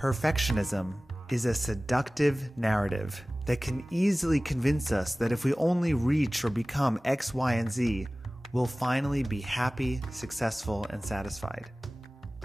Perfectionism is a seductive narrative that can easily convince us that if we only reach or become X, Y, and Z, we'll finally be happy, successful, and satisfied.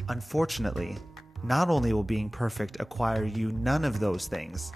Unfortunately, not only will being perfect acquire you none of those things,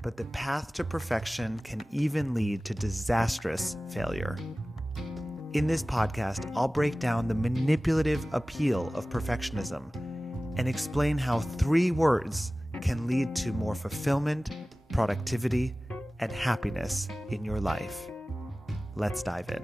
but the path to perfection can even lead to disastrous failure. In this podcast, I'll break down the manipulative appeal of perfectionism and explain how three words can lead to more fulfillment, productivity, and happiness in your life. Let's dive in.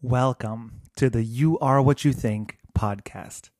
Welcome to the You Are What You Think podcast.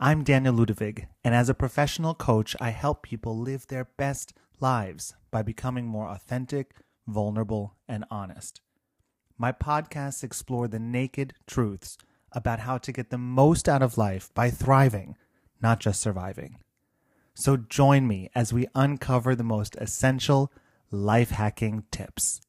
I'm Daniel Ludevig, and as a professional coach, I help people live their best lives by becoming more authentic, vulnerable, and honest. My podcasts explore the naked truths about how to get the most out of life by thriving, not just surviving. So join me as we uncover the most essential life hacking tips.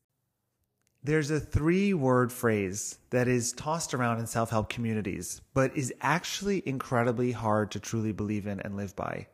There's a three word phrase that is tossed around in self help communities, but is actually incredibly hard to truly believe in and live by.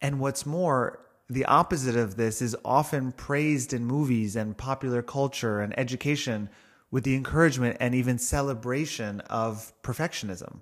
And what's more, the opposite of this is often praised in movies and popular culture and education with the encouragement and even celebration of perfectionism.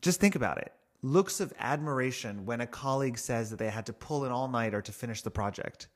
Just think about it. Looks of admiration when a colleague says that they had to pull an all nighter to finish the project,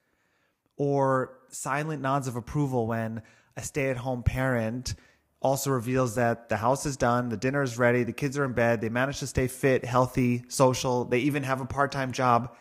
or silent nods of approval when a stay at home parent also reveals that the house is done, the dinner is ready, the kids are in bed, they managed to stay fit, healthy, social, they even have a part time job.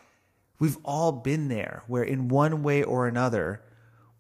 We've all been there where, in one way or another,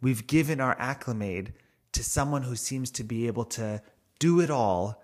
we've given our acclimate to someone who seems to be able to do it all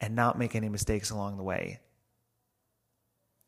and not make any mistakes along the way.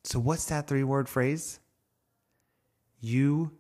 So, what's that three word phrase? You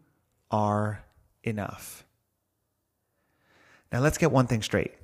are enough. Now, let's get one thing straight.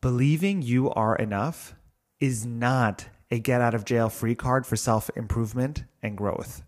Believing you are enough is not a get out of jail free card for self improvement and growth.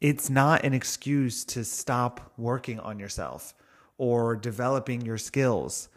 It's not an excuse to stop working on yourself or developing your skills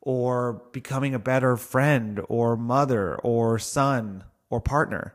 or becoming a better friend or mother or son or partner.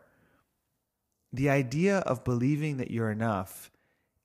The idea of believing that you're enough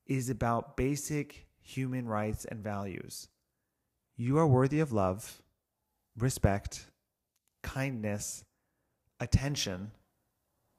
is about basic human rights and values. You are worthy of love, respect, kindness, attention,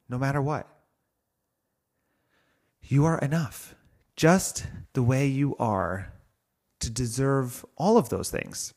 no matter what. You are enough, just the way you are to deserve all of those things.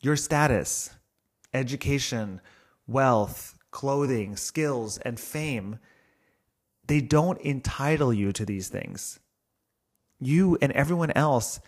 Your status, education, wealth, clothing, skills, and fame, they don't entitle you to these things. You and everyone else,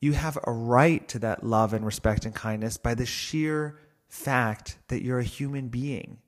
you have a right to that love and respect and kindness by the sheer fact that you're a human being.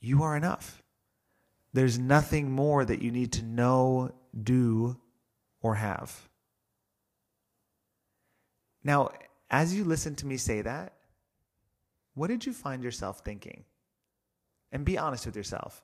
You are enough. There's nothing more that you need to know, do, or have. Now, as you listen to me say that, what did you find yourself thinking? And be honest with yourself.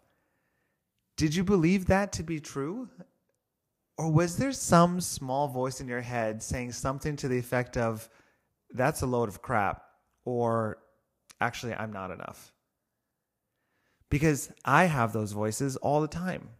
Did you believe that to be true? Or was there some small voice in your head saying something to the effect of, that's a load of crap, or actually, I'm not enough? Because I have those voices all the time.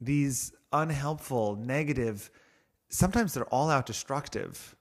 These unhelpful, negative, sometimes they're all out destructive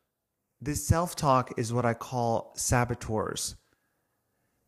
this self talk is what I call saboteurs.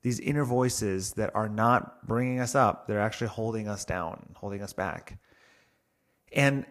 These inner voices that are not bringing us up, they're actually holding us down, holding us back. And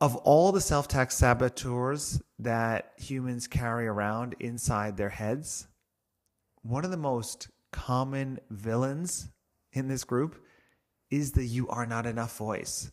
of all the self talk saboteurs that humans carry around inside their heads, one of the most common villains in this group is the you are not enough voice.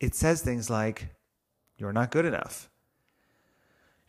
It says things like, you're not good enough.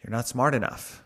You're not smart enough.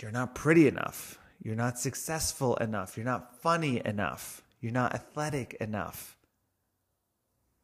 You're not pretty enough. You're not successful enough. You're not funny enough. You're not athletic enough.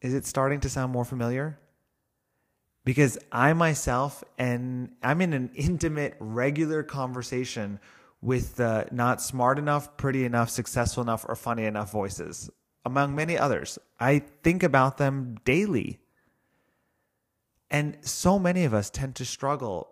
Is it starting to sound more familiar? Because I myself and I'm in an intimate, regular conversation with the not smart enough, pretty enough, successful enough, or funny enough voices, among many others. I think about them daily. And so many of us tend to struggle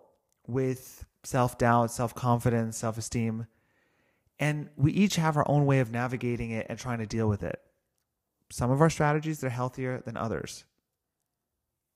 with self doubt, self confidence, self esteem. And we each have our own way of navigating it and trying to deal with it. Some of our strategies are healthier than others.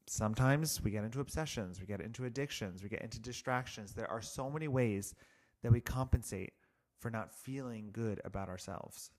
Sometimes we get into obsessions, we get into addictions, we get into distractions. There are so many ways that we compensate for not feeling good about ourselves.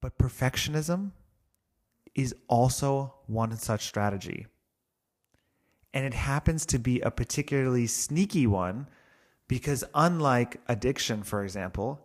But perfectionism is also one such strategy. And it happens to be a particularly sneaky one because, unlike addiction, for example,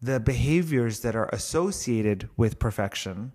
the behaviors that are associated with perfection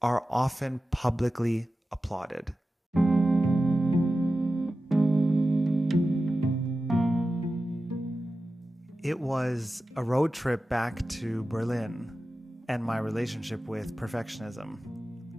are often publicly applauded. It was a road trip back to Berlin and my relationship with perfectionism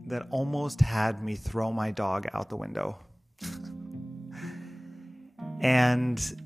that almost had me throw my dog out the window. And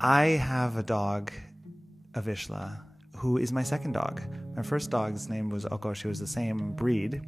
I have a dog, Avishla, who is my second dog. My first dog's name was Oko. She was the same breed.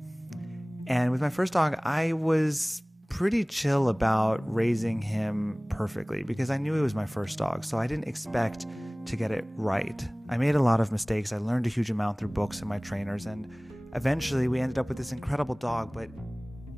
And with my first dog, I was pretty chill about raising him perfectly because I knew he was my first dog. So I didn't expect to get it right. I made a lot of mistakes. I learned a huge amount through books and my trainers. And eventually we ended up with this incredible dog, but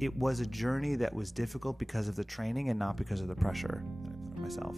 it was a journey that was difficult because of the training and not because of the pressure that I put on myself.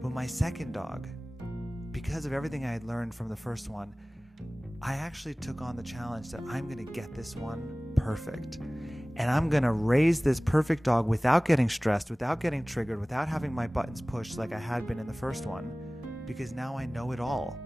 But my second dog, because of everything I had learned from the first one, I actually took on the challenge that I'm going to get this one perfect. And I'm going to raise this perfect dog without getting stressed, without getting triggered, without having my buttons pushed like I had been in the first one, because now I know it all.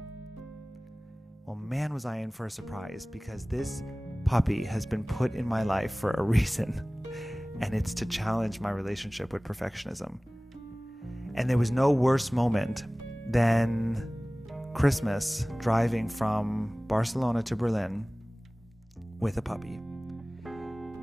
Well, man, was I in for a surprise because this puppy has been put in my life for a reason, and it's to challenge my relationship with perfectionism. And there was no worse moment than Christmas driving from Barcelona to Berlin with a puppy.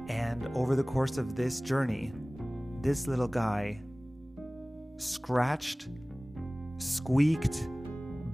And over the course of this journey, this little guy scratched, squeaked,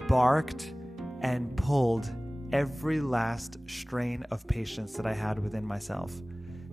barked, and pulled every last strain of patience that I had within myself,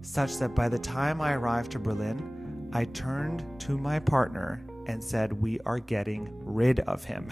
such that by the time I arrived to Berlin, I turned to my partner and said, We are getting rid of him.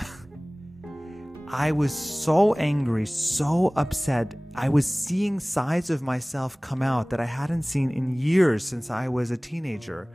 I was so angry, so upset. I was seeing sides of myself come out that I hadn't seen in years since I was a teenager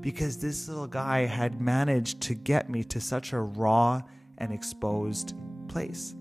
because this little guy had managed to get me to such a raw and exposed place.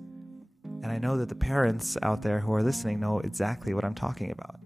And I know that the parents out there who are listening know exactly what I'm talking about.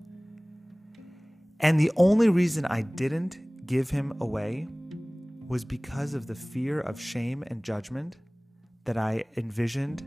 And the only reason I didn't give him away was because of the fear of shame and judgment that I envisioned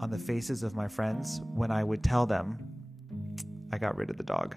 on the faces of my friends when I would tell them I got rid of the dog.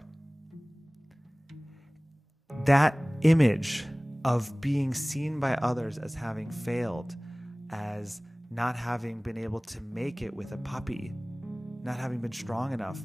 That image of being seen by others as having failed, as not having been able to make it with a puppy, not having been strong enough,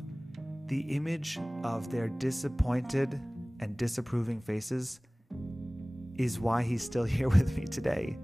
the image of their disappointed and disapproving faces is why he's still here with me today.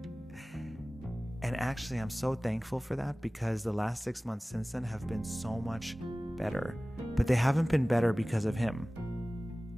And actually, I'm so thankful for that because the last six months since then have been so much better. But they haven't been better because of him.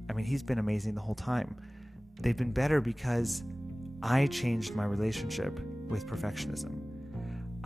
I mean, he's been amazing the whole time. They've been better because I changed my relationship with perfectionism.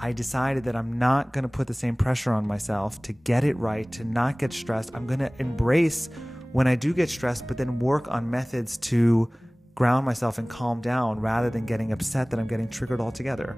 I decided that I'm not going to put the same pressure on myself to get it right, to not get stressed. I'm going to embrace when I do get stressed, but then work on methods to ground myself and calm down rather than getting upset that I'm getting triggered altogether.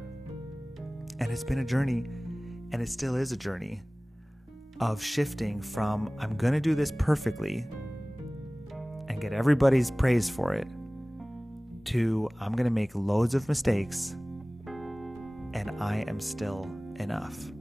And it's been a journey, and it still is a journey of shifting from I'm going to do this perfectly and get everybody's praise for it to I'm going to make loads of mistakes and I am still enough.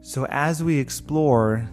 So, as we explore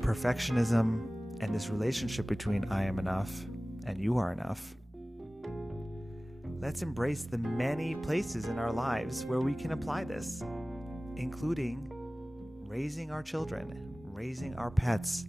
perfectionism and this relationship between I am enough and you are enough, let's embrace the many places in our lives where we can apply this, including raising our children, raising our pets,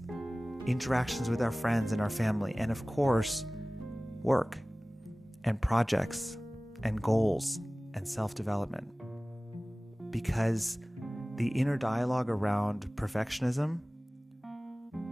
interactions with our friends and our family, and of course, work and projects and goals and self development. Because the inner dialogue around perfectionism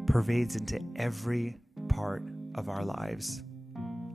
pervades into every part of our lives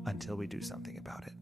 until we do something about it.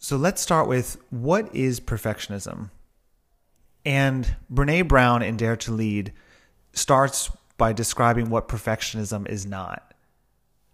So let's start with what is perfectionism? And Brene Brown in Dare to Lead starts by describing what perfectionism is not.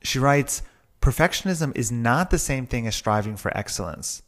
She writes Perfectionism is not the same thing as striving for excellence.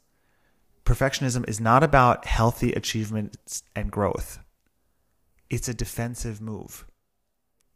Perfectionism is not about healthy achievements and growth. It's a defensive move.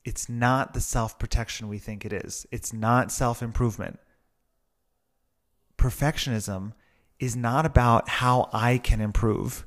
It's not the self protection we think it is. It's not self improvement. Perfectionism is not about how I can improve.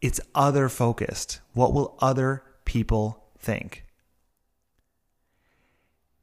It's other focused. What will other people think?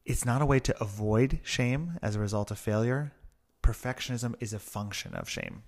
It's not a way to avoid shame as a result of failure. Perfectionism is a function of shame.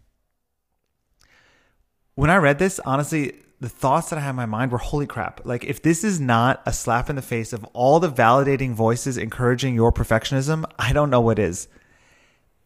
When I read this, honestly, the thoughts that I had in my mind were holy crap. Like, if this is not a slap in the face of all the validating voices encouraging your perfectionism, I don't know what is.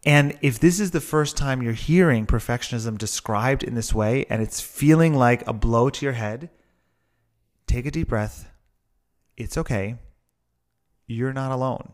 And if this is the first time you're hearing perfectionism described in this way and it's feeling like a blow to your head, take a deep breath. It's okay. You're not alone.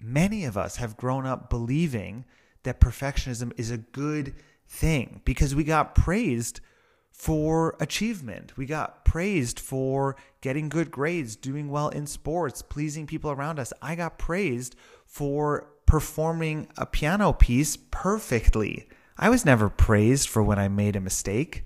Many of us have grown up believing that perfectionism is a good thing because we got praised for achievement. We got praised for getting good grades, doing well in sports, pleasing people around us. I got praised for performing a piano piece perfectly. I was never praised for when I made a mistake.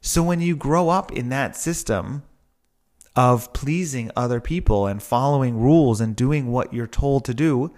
So when you grow up in that system of pleasing other people and following rules and doing what you're told to do,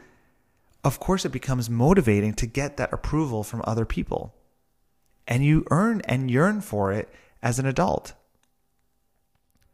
of course it becomes motivating to get that approval from other people and you earn and yearn for it as an adult.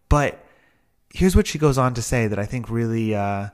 But here's what she goes on to say that I think really uh,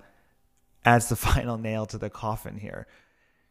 adds the final nail to the coffin here.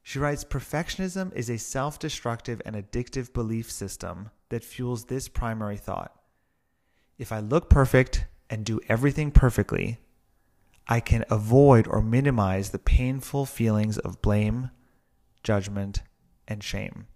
She writes Perfectionism is a self destructive and addictive belief system that fuels this primary thought. If I look perfect and do everything perfectly, I can avoid or minimize the painful feelings of blame, judgment, and shame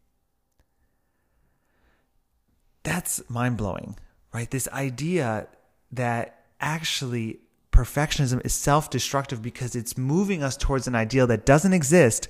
that's mind blowing, right? This idea that actually perfectionism is self destructive because it's moving us towards an ideal that doesn't exist.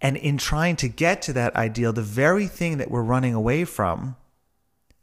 And in trying to get to that ideal, the very thing that we're running away from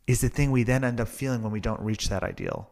is the thing we then end up feeling when we don't reach that ideal.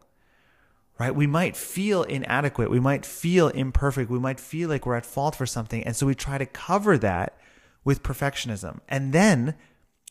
Right? We might feel inadequate. We might feel imperfect. We might feel like we're at fault for something. And so we try to cover that with perfectionism. And then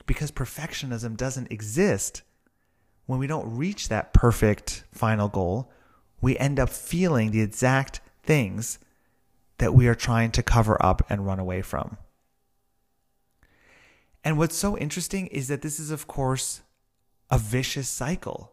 because perfectionism doesn't exist, when we don't reach that perfect final goal, we end up feeling the exact things that we are trying to cover up and run away from. And what's so interesting is that this is, of course, a vicious cycle,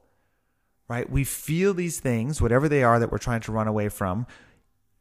right? We feel these things, whatever they are that we're trying to run away from.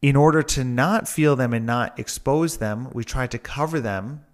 In order to not feel them and not expose them, we try to cover them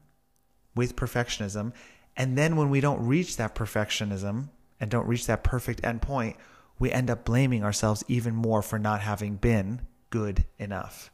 with perfectionism. And then when we don't reach that perfectionism and don't reach that perfect endpoint, we end up blaming ourselves even more for not having been good enough.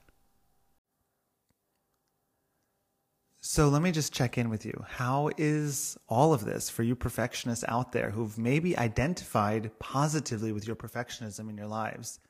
So let me just check in with you. How is all of this for you perfectionists out there who've maybe identified positively with your perfectionism in your lives?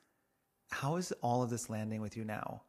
How is all of this landing with you now?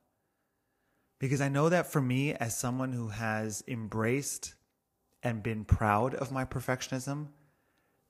Because I know that for me, as someone who has embraced and been proud of my perfectionism,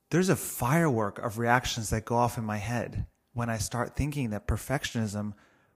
there's a firework of reactions that go off in my head when I start thinking that perfectionism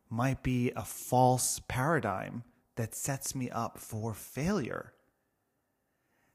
might be a false paradigm that sets me up for failure.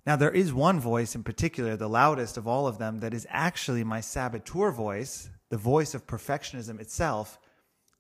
Now, there is one voice in particular, the loudest of all of them, that is actually my saboteur voice, the voice of perfectionism itself,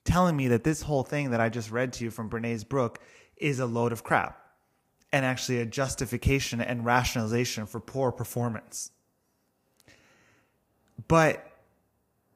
telling me that this whole thing that I just read to you from Brene's book is a load of crap and actually a justification and rationalization for poor performance. But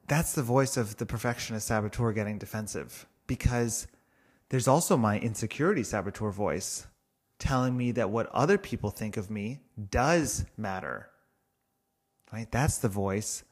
that's the voice of the perfectionist saboteur getting defensive because there's also my insecurity saboteur voice telling me that what other people think of me does matter. Right? That's the voice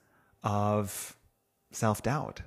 of self doubt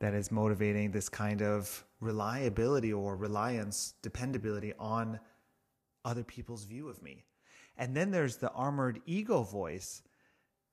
that is motivating this kind of reliability or reliance, dependability on other people's view of me. And then there's the armored ego voice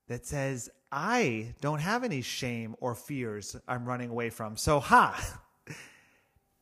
that says, I don't have any shame or fears I'm running away from. So, ha!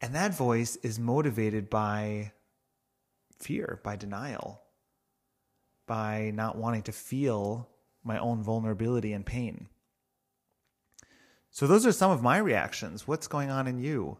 And that voice is motivated by fear, by denial, by not wanting to feel my own vulnerability and pain. So, those are some of my reactions. What's going on in you?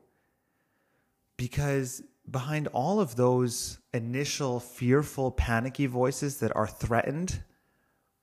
Because behind all of those initial fearful, panicky voices that are threatened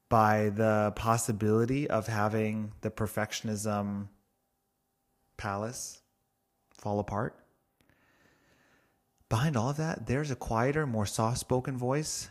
by the possibility of having the perfectionism palace fall apart, behind all of that, there's a quieter, more soft spoken voice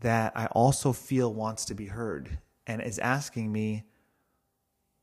that I also feel wants to be heard and is asking me,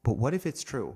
but what if it's true?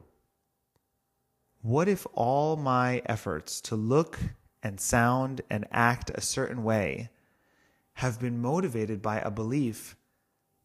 What if all my efforts to look and sound and act a certain way have been motivated by a belief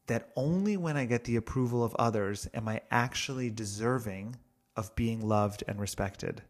that only when I get the approval of others am I actually deserving of being loved and respected?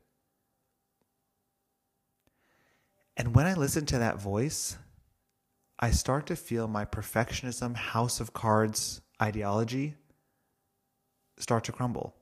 And when I listen to that voice, I start to feel my perfectionism house of cards ideology start to crumble.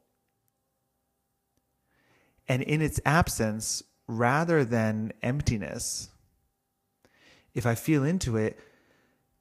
And in its absence, rather than emptiness, if I feel into it,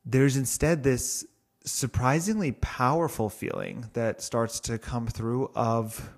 there's instead this surprisingly powerful feeling that starts to come through of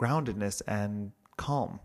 groundedness and calm.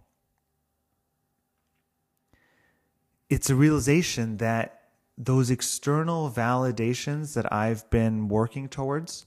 It's a realization that those external validations that I've been working towards,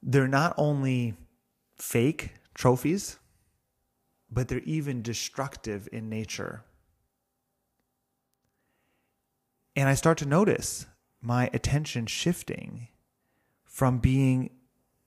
they're not only fake trophies, but they're even destructive in nature. And I start to notice my attention shifting from being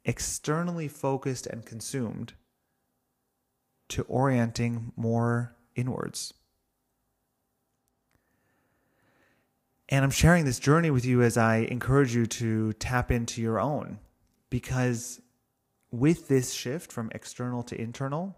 externally focused and consumed to orienting more inwards. And I'm sharing this journey with you as I encourage you to tap into your own. Because with this shift from external to internal,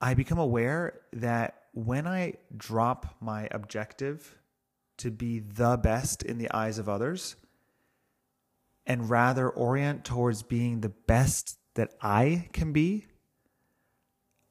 I become aware that when I drop my objective to be the best in the eyes of others and rather orient towards being the best that I can be,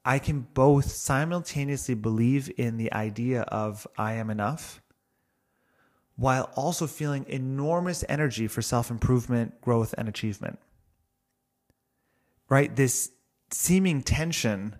I can both simultaneously believe in the idea of I am enough while also feeling enormous energy for self improvement, growth, and achievement. Right? This seeming tension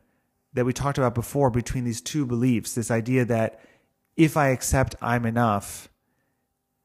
that we talked about before between these two beliefs this idea that if I accept I'm enough,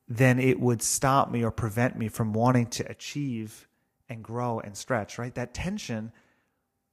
then it would stop me or prevent me from wanting to achieve and grow and stretch, right? That tension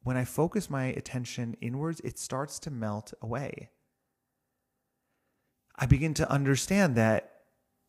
when I focus my attention inwards, it starts to melt away. I begin to understand that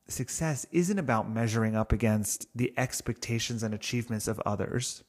success isn't about measuring up against the expectations and achievements of others,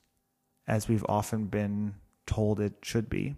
as we've often been told it should be.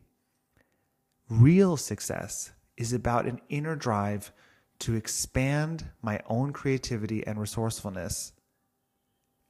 Real success is about an inner drive to expand my own creativity and resourcefulness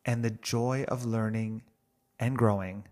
and the joy of learning and growing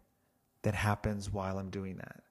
that happens while I'm doing that.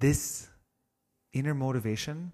This inner motivation,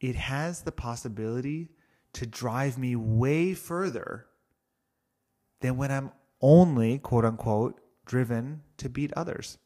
it has the possibility to drive me way further than when I'm only, quote unquote, driven to beat others.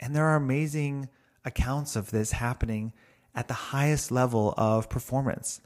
And there are amazing accounts of this happening at the highest level of performance.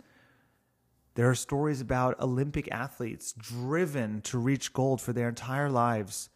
There are stories about Olympic athletes driven to reach gold for their entire lives,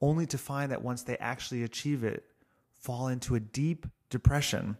only to find that once they actually achieve it, fall into a deep depression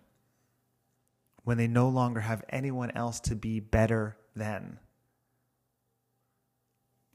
when they no longer have anyone else to be better than.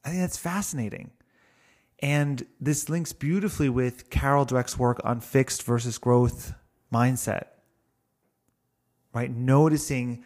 I think that's fascinating. And this links beautifully with Carol Dweck's work on fixed versus growth mindset. Right? Noticing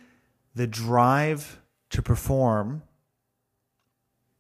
the drive to perform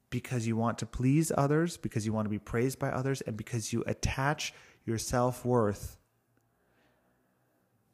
because you want to please others, because you want to be praised by others, and because you attach your self worth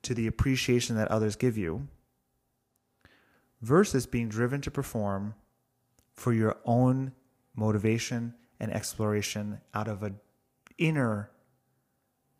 to the appreciation that others give you, versus being driven to perform for your own motivation and exploration out of an inner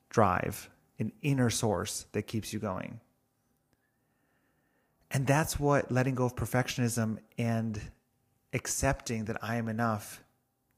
drive, an inner source that keeps you going. And that's what letting go of perfectionism and accepting that I am enough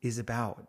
is about.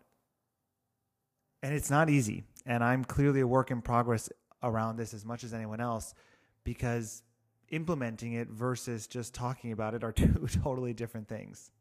And it's not easy. And I'm clearly a work in progress around this as much as anyone else because implementing it versus just talking about it are two totally different things.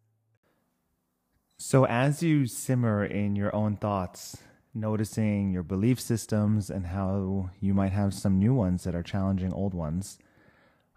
So, as you simmer in your own thoughts, noticing your belief systems and how you might have some new ones that are challenging old ones,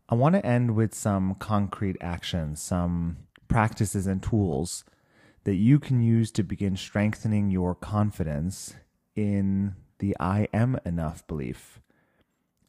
I want to end with some concrete actions, some practices and tools that you can use to begin strengthening your confidence in the I am enough belief.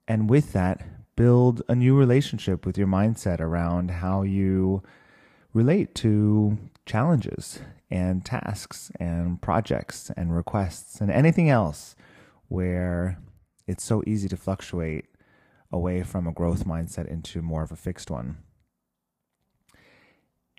And with that, build a new relationship with your mindset around how you relate to challenges and tasks and projects and requests and anything else where it's so easy to fluctuate away from a growth mindset into more of a fixed one.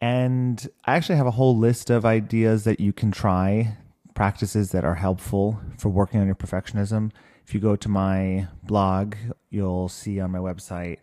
And I actually have a whole list of ideas that you can try, practices that are helpful for working on your perfectionism. If you go to my blog, you'll see on my website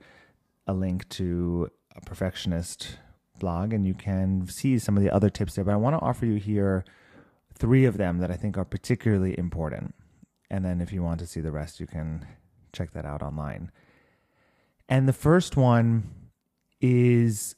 a link to a perfectionist blog and you can see some of the other tips there. But I want to offer you here three of them that I think are particularly important. And then if you want to see the rest, you can check that out online. And the first one is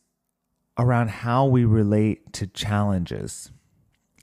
around how we relate to challenges.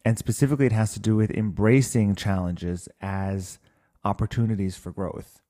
And specifically, it has to do with embracing challenges as opportunities for growth.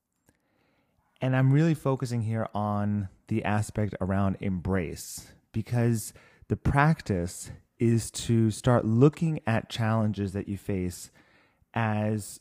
And I'm really focusing here on the aspect around embrace because the practice is to start looking at challenges that you face as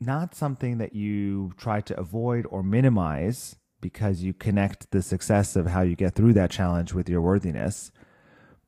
not something that you try to avoid or minimize because you connect the success of how you get through that challenge with your worthiness,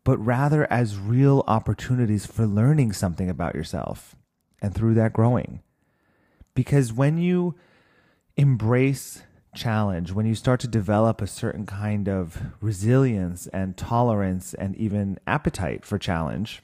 but rather as real opportunities for learning something about yourself and through that growing. Because when you embrace challenge, when you start to develop a certain kind of resilience and tolerance and even appetite for challenge,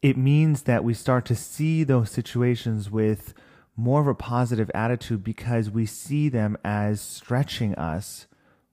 it means that we start to see those situations with more of a positive attitude because we see them as stretching us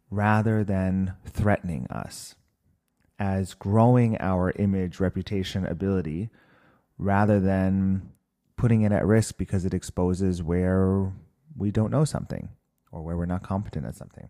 rather than threatening us, as growing our image, reputation, ability, rather than putting it at risk because it exposes where we don't know something or where we're not competent at something.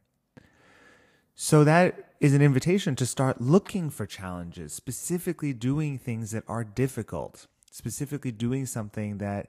So that is an invitation to start looking for challenges, specifically doing things that are difficult, specifically doing something that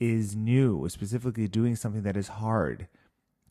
is new, specifically doing something that is hard,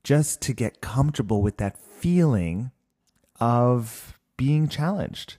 just to get comfortable with that feeling of being challenged,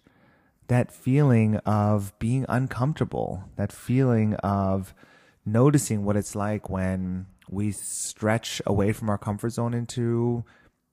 that feeling of being uncomfortable, that feeling of noticing what it's like when we stretch away from our comfort zone into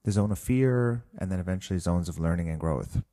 the zone of fear and then eventually zones of learning and growth.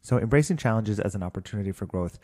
So, embracing challenges as an opportunity for growth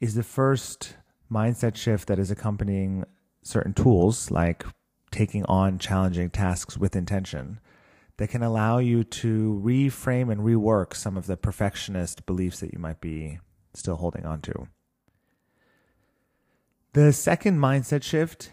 is the first mindset shift that is accompanying certain tools like taking on challenging tasks with intention that can allow you to reframe and rework some of the perfectionist beliefs that you might be still holding on to. The second mindset shift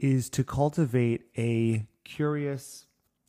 is to cultivate a curious,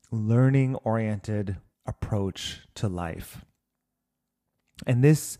learning oriented approach to life. And this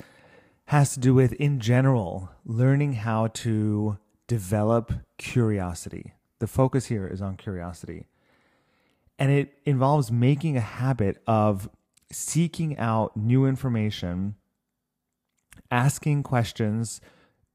has to do with, in general, learning how to develop curiosity. The focus here is on curiosity. And it involves making a habit of seeking out new information, asking questions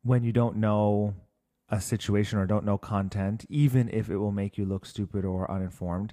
when you don't know a situation or don't know content, even if it will make you look stupid or uninformed.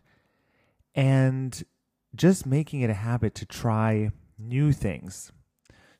And just making it a habit to try new things.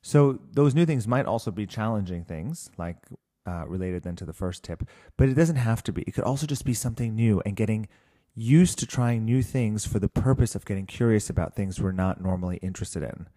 So, those new things might also be challenging things, like uh, related then to the first tip, but it doesn't have to be. It could also just be something new and getting used to trying new things for the purpose of getting curious about things we're not normally interested in.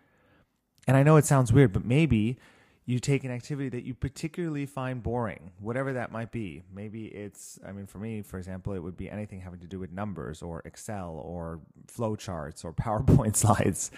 And I know it sounds weird, but maybe you take an activity that you particularly find boring, whatever that might be. Maybe it's, I mean, for me, for example, it would be anything having to do with numbers or Excel or flowcharts or PowerPoint slides.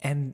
And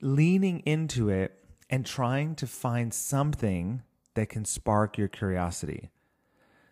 leaning into it and trying to find something that can spark your curiosity,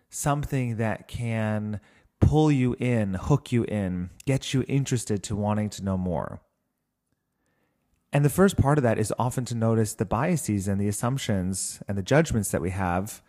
something that can pull you in, hook you in, get you interested to wanting to know more. And the first part of that is often to notice the biases and the assumptions and the judgments that we have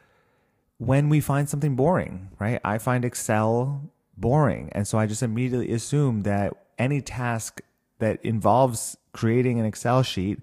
when we find something boring, right? I find Excel boring. And so I just immediately assume that any task that involves creating an Excel sheet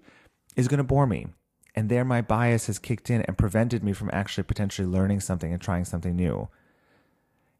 is going to bore me. And there, my bias has kicked in and prevented me from actually potentially learning something and trying something new.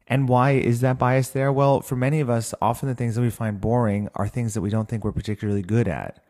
And why is that bias there? Well, for many of us, often the things that we find boring are things that we don't think we're particularly good at,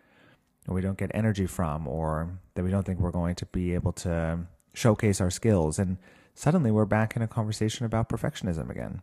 or we don't get energy from, or that we don't think we're going to be able to showcase our skills. And suddenly we're back in a conversation about perfectionism again.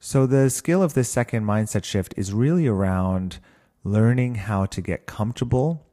So, the skill of this second mindset shift is really around learning how to get comfortable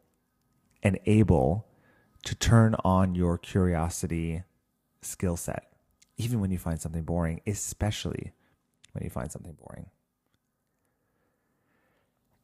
and able to turn on your curiosity skill set even when you find something boring, especially when you find something boring.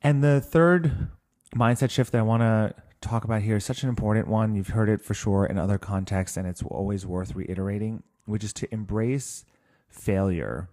And the third mindset shift that I want to talk about here is such an important one. You've heard it for sure in other contexts, and it's always worth reiterating, which is to embrace failure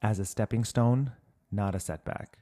as a stepping stone, not a setback.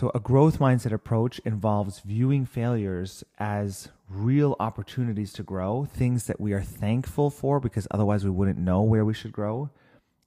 So, a growth mindset approach involves viewing failures as real opportunities to grow, things that we are thankful for because otherwise we wouldn't know where we should grow,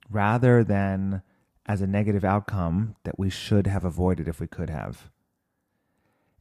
rather than as a negative outcome that we should have avoided if we could have.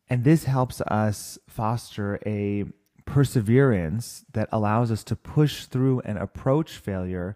And this helps us foster a perseverance that allows us to push through and approach failure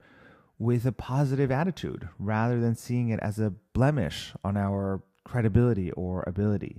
with a positive attitude rather than seeing it as a blemish on our credibility or ability.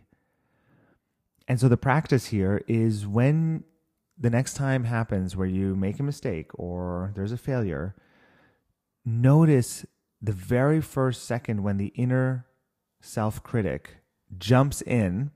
And so the practice here is when the next time happens where you make a mistake or there's a failure, notice the very first second when the inner self critic jumps in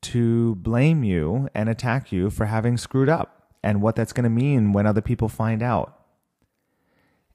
to blame you and attack you for having screwed up and what that's going to mean when other people find out.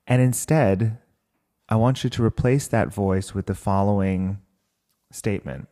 And instead, I want you to replace that voice with the following statement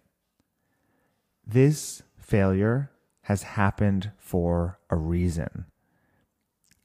This failure has happened for a reason.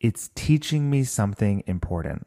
It's teaching me something important.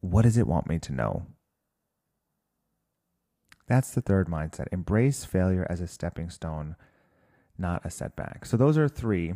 What does it want me to know? That's the third mindset. Embrace failure as a stepping stone, not a setback. So, those are three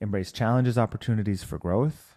embrace challenges, opportunities for growth,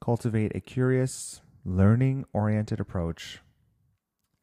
cultivate a curious, learning oriented approach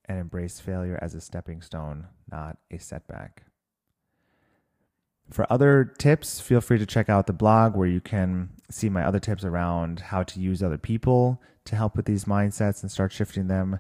and embrace failure as a stepping stone, not a setback. For other tips, feel free to check out the blog where you can see my other tips around how to use other people to help with these mindsets and start shifting them,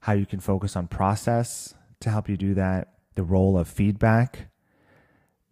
how you can focus on process to help you do that, the role of feedback,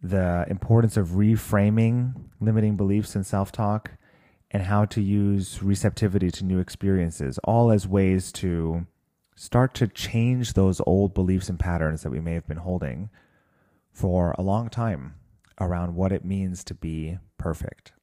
the importance of reframing limiting beliefs and self talk, and how to use receptivity to new experiences, all as ways to start to change those old beliefs and patterns that we may have been holding for a long time around what it means to be perfect.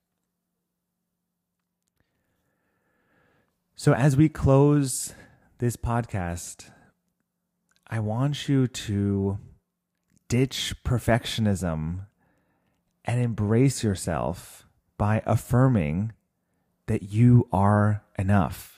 So, as we close this podcast, I want you to ditch perfectionism and embrace yourself by affirming that you are enough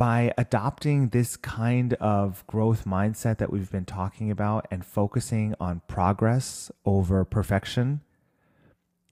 by adopting this kind of growth mindset that we've been talking about and focusing on progress over perfection,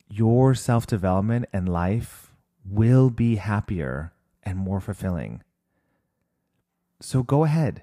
your self development and life will be happier and more fulfilling. So go ahead,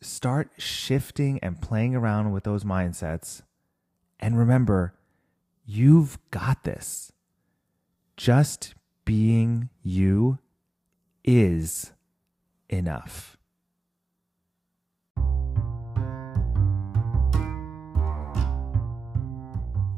start shifting and playing around with those mindsets. And remember, you've got this. Just being you is enough.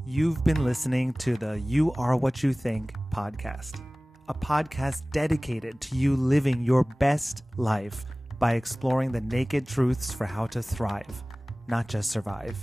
You've been listening to the You Are What You Think podcast, a podcast dedicated to you living your best life by exploring the naked truths for how to thrive, not just survive.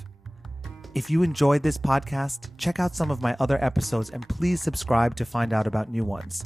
If you enjoyed this podcast, check out some of my other episodes and please subscribe to find out about new ones.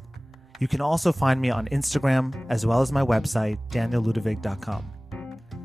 You can also find me on Instagram as well as my website, danielludevig.com.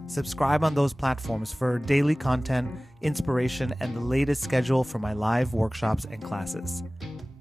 Subscribe on those platforms for daily content, inspiration, and the latest schedule for my live workshops and classes.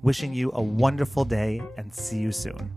Wishing you a wonderful day and see you soon.